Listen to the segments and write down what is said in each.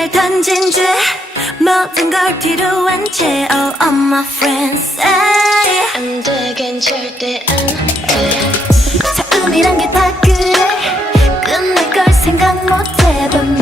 날 던진 죄 모든 걸 뒤로 한채 oh, All of my friends say 안 되긴 절대 안돼. 처음이란 게 다 그래. 끝날 걸 생각 못해 밤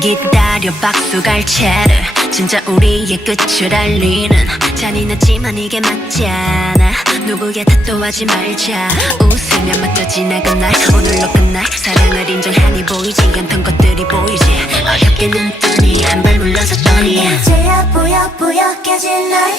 기다려 박수갈채를. 진짜 우리의 끝을 알리는 잔인하지만 이게 맞잖아. 누구의 탓도 하지 말자. 웃으며 맞춰 지나간 날 오늘로 끝날 사랑을 인정하니 보이지. 않던 것들이 보이지. 어렵게 눈 뜨니 한 발 물러섰더니. 이제야 뿌여 뿌여 깨진 나의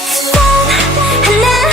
하나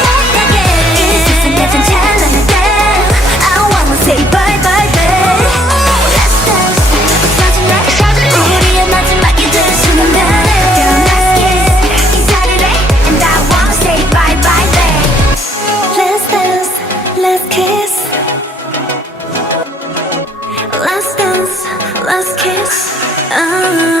Ah.